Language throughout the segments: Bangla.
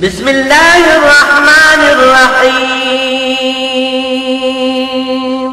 بسم الله الرحمن الرحيم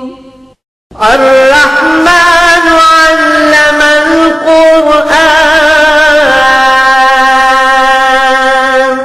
الرحمن علم القرآن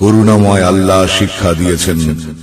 করুণাময় আল্লাহ শিক্ষা দিয়েছেন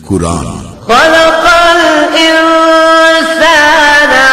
কুরআন خلق الإنسان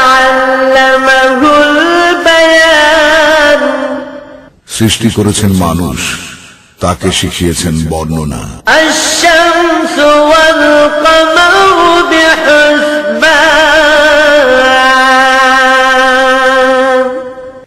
علمه البيان সৃষ্টি করেছেন মানুষ তাকে শিখিয়েছেন বর্ণনা।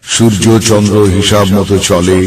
সূর্য চন্দ্র হিসাব মতো চলে।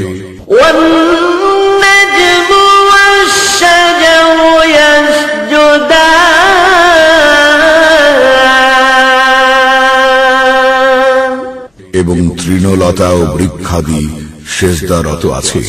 এবং তৃণলতা ও বৃক্ষাদি। শেষদারত আছে।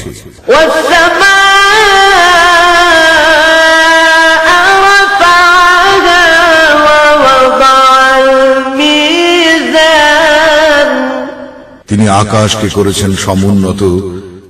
তিনি আকাশকে করেছেন সমুন্নত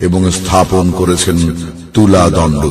এবং স্থাপন করেছেন তুলা দণ্ড।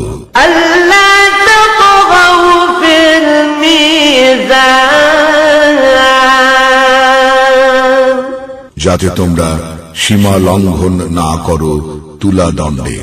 যাতে তোমরা সীমা লঙ্ঘন না করো তুলা দণ্ডে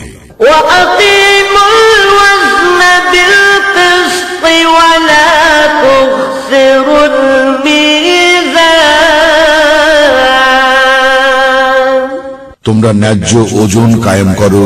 তোমরা ন্যায্য ওজন কায়েম করো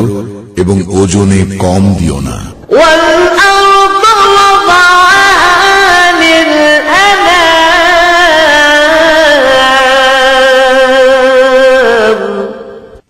এবং ওজনে কম দিও না।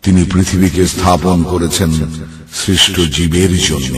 তিনি পৃথিবীকে স্থাপন করেছেন সৃষ্ট জীবের জন্য।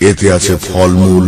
এতে আছে ফলমূল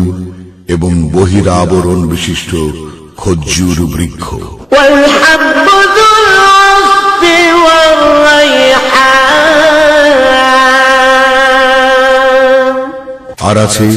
এবং বহিরাবরণ বিশিষ্ট খজ্জুর বৃক্ষ। আর আছে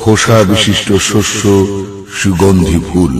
খোসা বিশিষ্ট শস্য সুগন্ধি ফুল।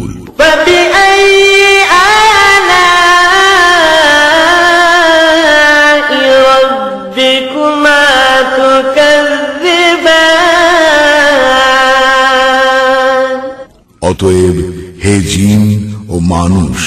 অতএব হে জিন ও মানুষ,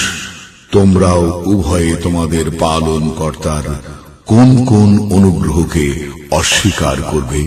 তোমরাও উভয়ে তোমাদের পালন কর্তার কোন কোন অনুগ্রহকে অস্বীকার করবে?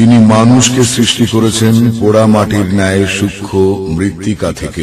তিনি মানুষকে সৃষ্টি করেছেন পোড়া মাটির ন্যায়, সূক্ষ্ম মৃত্তিকা থেকে।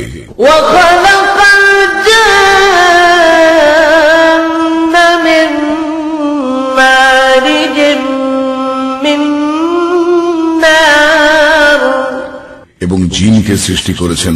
এবং জিনকে সৃষ্টি করেছেন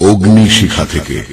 অগ্নি শিখা থেকে।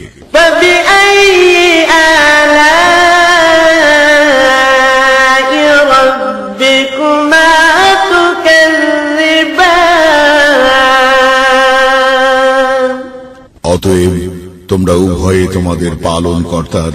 তোমরা উভয়ে তোমাদের পালন কর্তার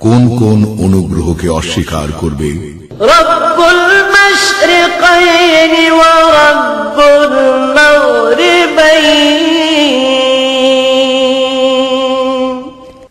কোন কোন অনুগ্রহকে অস্বীকার করবে?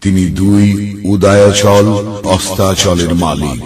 তিনি দুই উদয়াচল অস্তাচলের মালিক।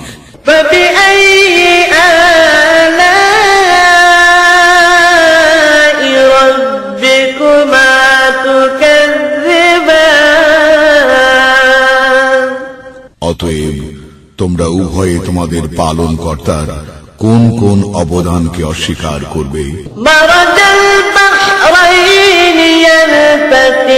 তোমরা উভয়ে তোমাদের পালন কর্তার কোন কোন অবদানকে অস্বীকার করবে?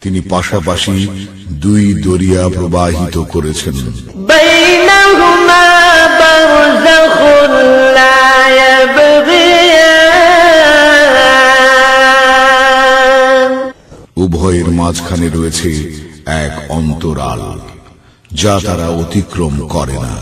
তিনি পাশাপাশি দুই দরিয়া প্রবাহিত করেছেন। উভয়ের মাঝখানে রয়েছে এক অন্তরাল। যা তারা অতিক্রম করে না।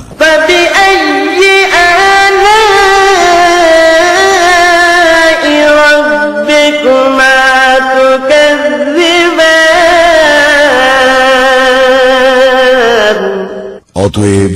অতএব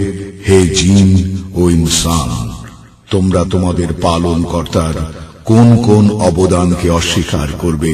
হে জিন ও ইনসান তোমরা তোমাদের পালন কর্তার কোন কোন অবদানকে অস্বীকার করবে?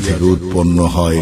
থেকে উৎপন্ন হয়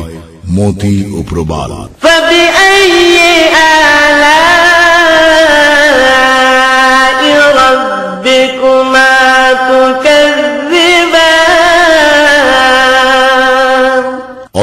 মতি ও প্রবাল।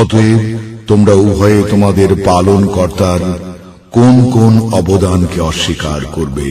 অতএব তোমরা উভয়ে তোমাদের পালন কর্তার কোন কোন অবদানকে অস্বীকার করবে?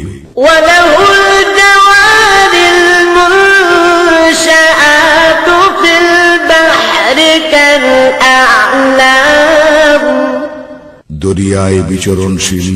দরিয়ায় বিচরণশীল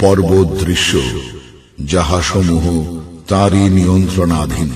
পর্বত দৃশ্য যাহাসমূহ তারই নিয়ন্ত্রণাধীন।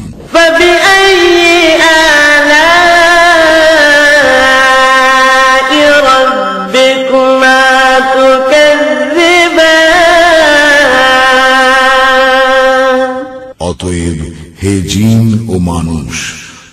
অতএব হে জিন ও মানুষ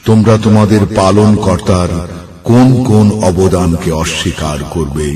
তোমরা তোমাদের পালন কর্তার কোন কোন অবদানকে অস্বীকার করবে?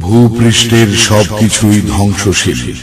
ভূপৃষ্ঠের সবকিছুই ধ্বংসশীল।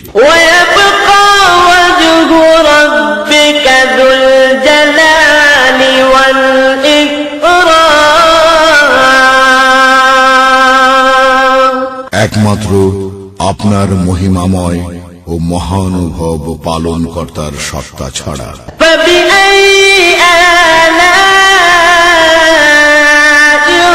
একমাত্র আপনার মহিমাময় ও মহানুভব পালন কর্তার সত্তা ছাড়া।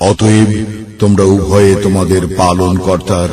অতএব তোমরা উভয়ে তোমাদের পালন কর্তার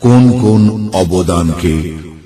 কোন কোন অবদানকে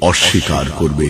অস্বীকার করবে?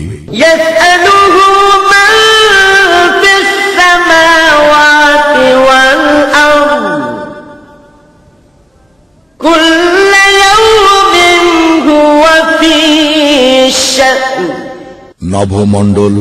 নভমণ্ডল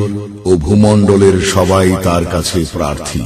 ও ভূমণ্ডলের সবাই তার কাছে প্রার্থী।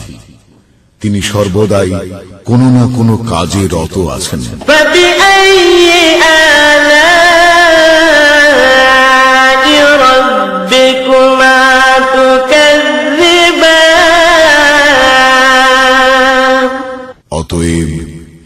তিনি সর্বদাই কোনো না কোনো কাজে রত আছেন। অতএব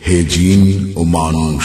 হে জিন ও মানুষ,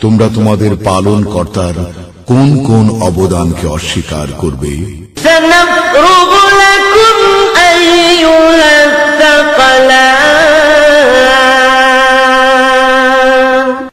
তোমরা তোমাদের পালন কর্তার কোন কোন অবদানকে অস্বীকার করবে?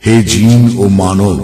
হে জিন ও মানব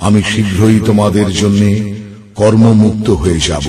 আমি শীঘ্রই তোমাদের জন্য কর্মমুক্ত হয়ে যাব।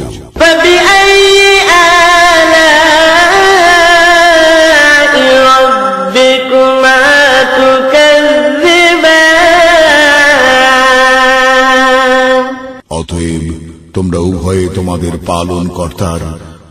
তোমাদের পালন কর্তার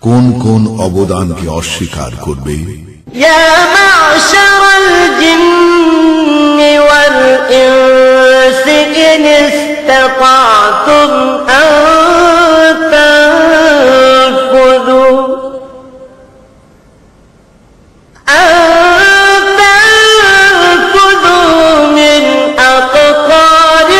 কোন কোন অবদানকে অস্বীকার করবে? يا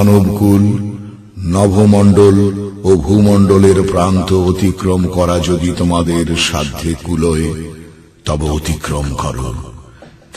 মানবকুল, নভমণ্ডল ও ভূমণ্ডলের প্রান্ত অতিক্রম করা যদি তোমাদের সাধ্যে কুলয়ে, তবে অতিক্রম করো।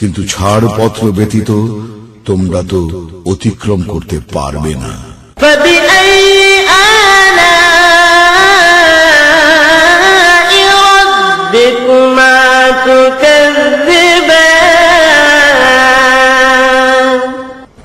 কিন্তু ছাড়পত্র ব্যতীত তোমরা তো অতিক্রম করতে পারবে না।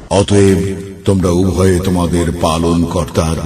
অতএব তোমরা উভয়ে তোমাদের পালন কর্তার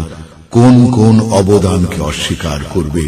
কোন কোন অবদানকে অস্বীকার করবে?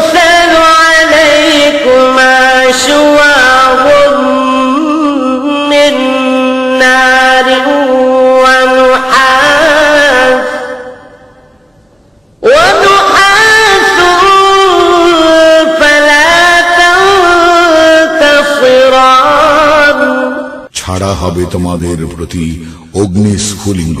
হবে তোমাদের প্রতি অগ্নি স্ফুলিঙ্গ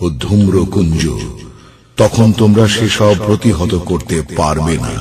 ও ধূম্র কুঞ্জ তখন তোমরা সেসব প্রতিহত করতে পারবে না।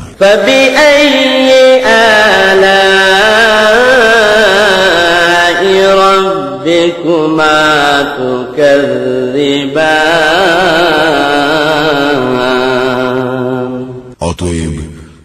অতএব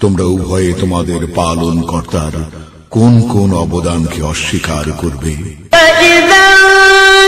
তোমরা উভয়ে তোমাদের পালন কর্তার কোন কোন অবদানকে অস্বীকার করবে?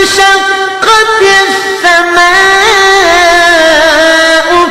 فإذا انشقت السماء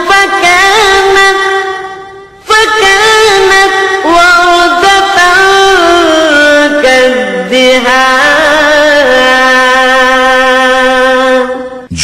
فكانت فكانت وردة كالدهان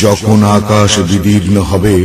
যখন আকাশ বিদীর্ণ হবে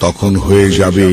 তখন হয়ে যাবে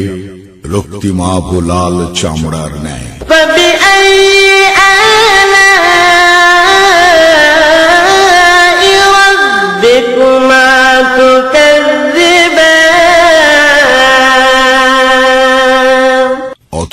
রক্তিমাভ লাল চামড়ার ন্যায়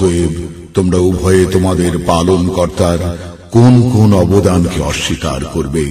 অতএব তোমরা উভয়ে তোমাদের পালন কর্তার কোন কোন অবদানকে অস্বীকার করবে?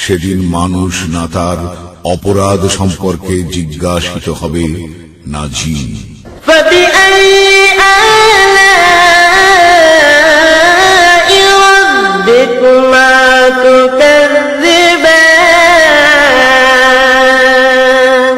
সেদিন মানুষ না তার অপরাধ সম্পর্কে জিজ্ঞাসিত হবে না জিনিস ربكما تكذبان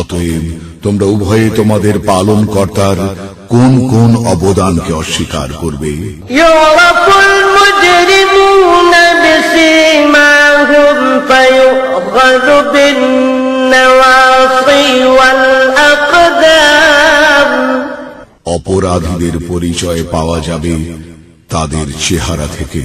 অতএব তোমরা উভয়ে তোমাদের পালন কর্তার কোন কোন অবদানকে অস্বীকার করবে يعرف المجرمون بسيماهم فيؤخذ بالنواصي والأقدام অপরাধীদের পরিচয় পাওয়া যাবে তাদের চেহারা থেকে।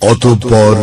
অতঃপর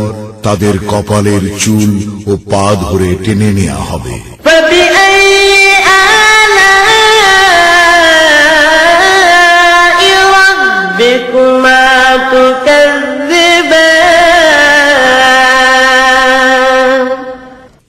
তাদের কপালের চুল ও পা ধরে টেনে নেওয়া হবে।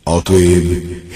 অতএব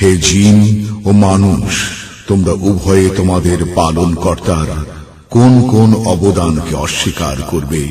হে জিন ও মানুষ, তোমরা উভয়ে তোমাদের পালন কর্তার কোন কোন অবদানকে অস্বীকার করবে?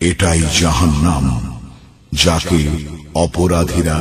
এটাই জাহান নাম যাকে অপরাধীরা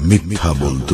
মিথ্যা বলত।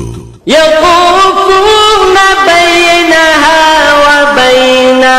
না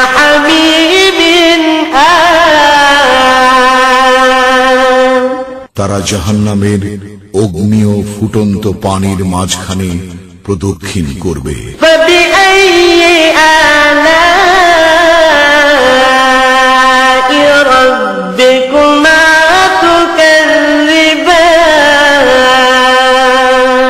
তারা জাহান্নামের অগ্নি ও ফুটন্ত পানির মাঝখানে প্রদক্ষিণ করবে।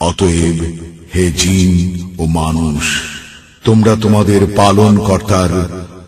অতএব হে জিন ও মানুষ তোমরা তোমাদের পালন কর্তার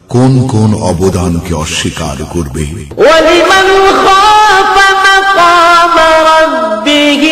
কোন কোন অবদানকে অস্বীকার করবে ولمن خاف مقام ربه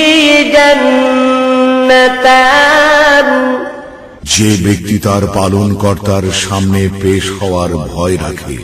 جنتان যে ব্যক্তি তার পালন কর্তার সামনে পেশ হওয়ার ভয় রাখে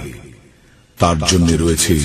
তার জন্য রয়েছে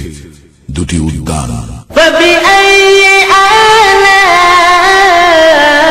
দুটি উদ্যান فبأي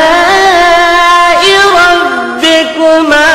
آلاء ربكما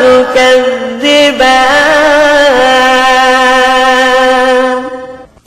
تكذبان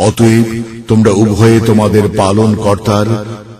অতএব তোমরা উভয়ে তোমাদের পালন কর্তার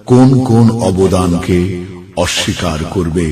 কোন কোন অবদানকে অস্বীকার করবে?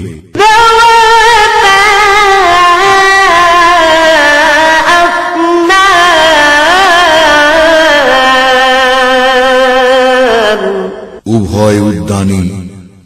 উভয় উদ্যানী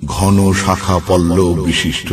ঘন শাখা পল্ল বিশিষ্ট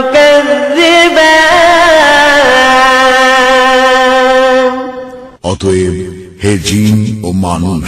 আলা জিন ও মানুষ,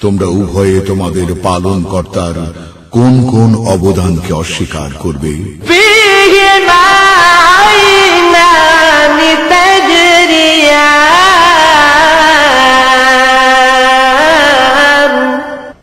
তোমরা উভয়ে তোমাদের পালন কর্তার কোন কোন অবদানকে অস্বীকার করবে?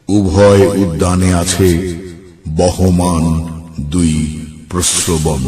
উভয় উদ্যানে আছে বহমান দুই প্রস্রবণ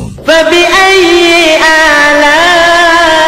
আলা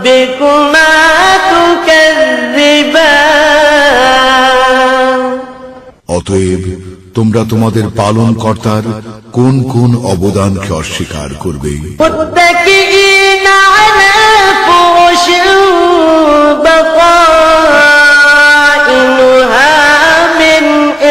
ربكما تكذبان অতএব তোমরা তোমাদের পালন কর্তার কোন কোন অবদানকে অস্বীকার করবে متكئين على فرش بطائنها من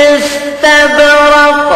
استبرق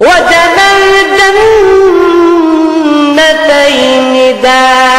وجنى الجنتين دان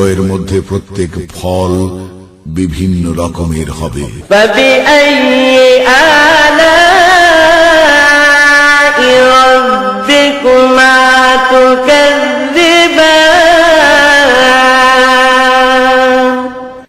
উভয়ের মধ্যে প্রত্যেক ফল বিভিন্ন রকমের হবে।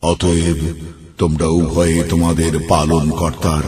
অতএব তোমরা উভয়ে তোমাদের পালন কর্তার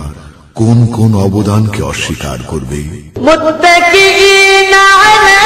কোন কোন অবদানকে অস্বীকার করবে? মুত্তাকিনা আলা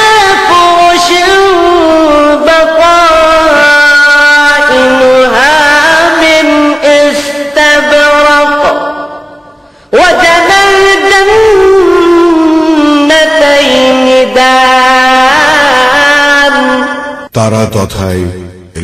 তারা তথায়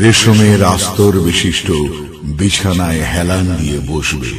রেশমের আস্তর বিশিষ্ট বিছানায় হেলান দিয়ে বসবে।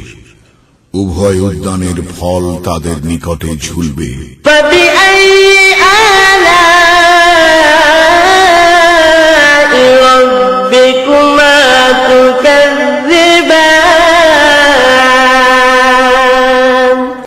উভয় উদ্যানের ফল তাদের নিকটে ঝুলবে।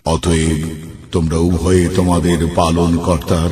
অতএব তোমরা উভয়ে তোমাদের পালন কর্তার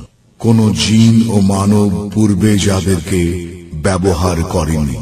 কোন জিন ও মানব পূর্বে যাদেরকে ব্যবহার করেনি।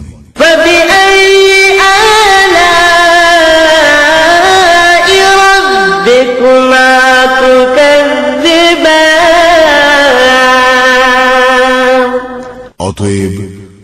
অতএব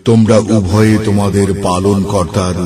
তোমরা উভয়ে তোমাদের পালন কর্তার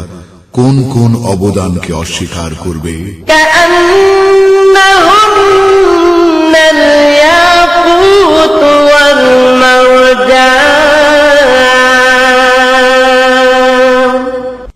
কোন কোন অবদানকে অস্বীকার করবে? তো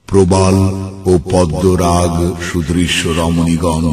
প্রবাল ও পদ্মরাগ সুদৃশ্য রমণীগণ।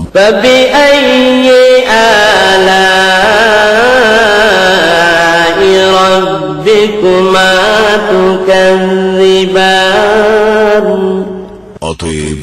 অতএব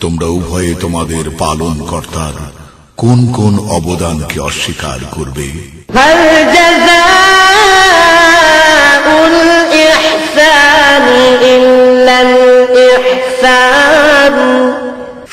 তোমরা উভয়ে তোমাদের পালন কর্তার কোন কোন অবদানকে অস্বীকার করবে?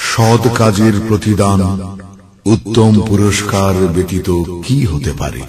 সৎ কাজের প্রতিদান উত্তম পুরস্কার ব্যতীত কি হতে পারে?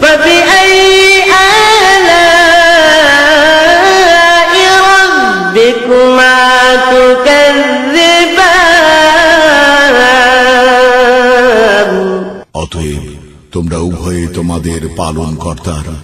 অতএব তোমরা উভয়ে তোমাদের পালন কর্তারা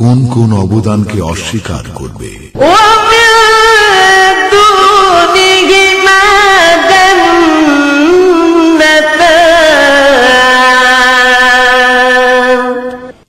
কোন কোন অবদানকে অস্বীকার করবে?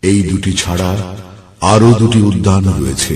এই দুটি ছাড়া আরও দুটি উদ্যান রয়েছে।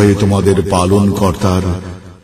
হয়ে তোমাদের পালন কর্তার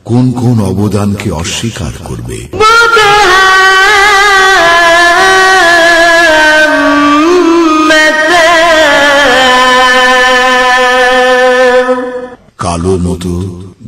কোন কোন অবদানকে অস্বীকার করবে। কালো মতো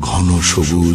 ঘন সবুজ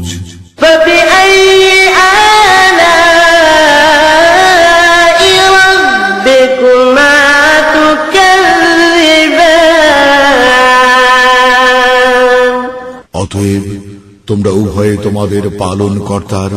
তোমাদের পালন কর্তার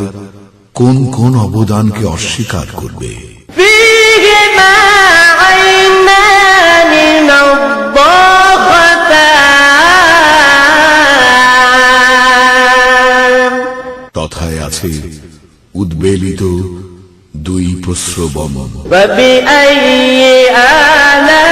কোন কোন অবদানকে অস্বীকার করবে? তথায় আছে উদ্বেলিত দুই প্রস্রবম। আলা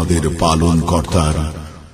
তোমাদের পালন কর্তার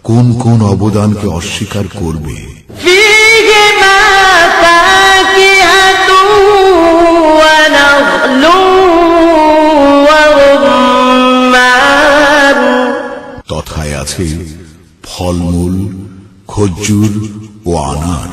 কোন কোন অবদানকে অস্বীকার করবে? তথায় আছে ফলমূল খজুর ও আনার।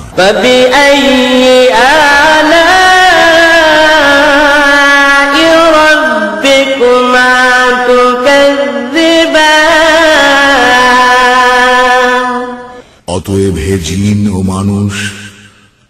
হে জিন ও মানুষ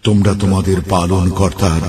তোমরা তোমাদের পালন কর্তার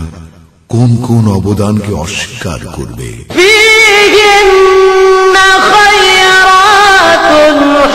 কোন কোন অবদানকে অস্বীকার করবে فيهن خيرات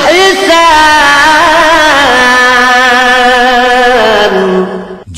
حسان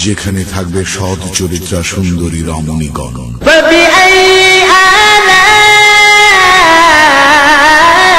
যেখানে থাকবে সৎ চরিত্রা সুন্দরী রমণীগণ فبأي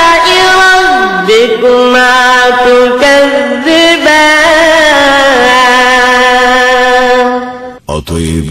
آلاء ربكما تكذبان অতএব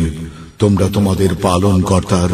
তোমরা তোমাদের পালন কর্তার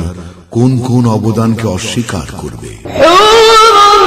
কোন কোন অবদানকে অস্বীকার করবে حور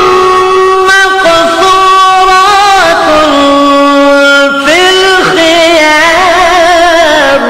مقصورات في الخيام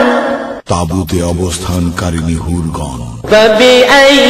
তাবুতে অবস্থানকারিণী হুরগণ فبأي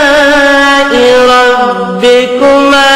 آلاء ربكما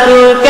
تكذبان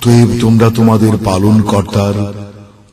অতএব তোমরা তোমাদের পালন কর্তার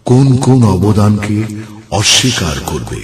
কোন কোন অবদানকে অস্বীকার করবে।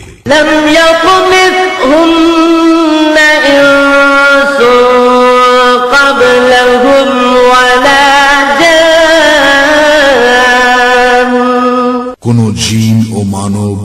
কোন জিন ও মানব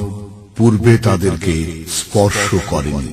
পূর্বে তাদেরকে স্পর্শ করেনি।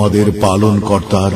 তোমাদের পালন কর্তার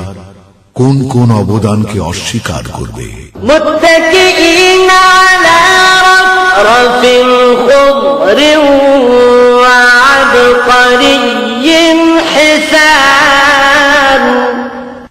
কোন কোন অবদানকে অস্বীকার করবে?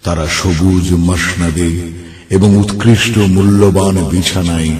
তারা সবুজ মসনাদে এবং উৎকৃষ্ট মূল্যবান বিছানায়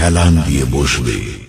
হেলান দিয়ে বসবে।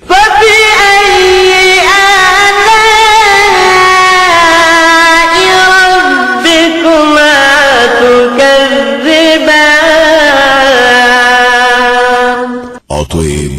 অতএব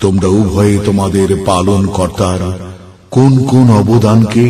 তোমরা উভয়ে তোমাদের পালন কর্তার কোন কোন অবদানকে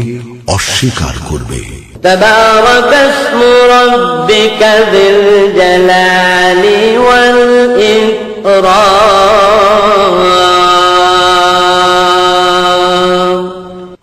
অস্বীকার করবে।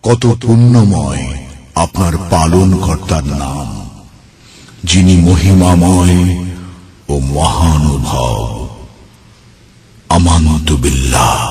কত পুণ্যময় আপনার পালন কর্তার নাম যিনি মহিমাময় ও মহানুভব। আমানত বিল্লাহ।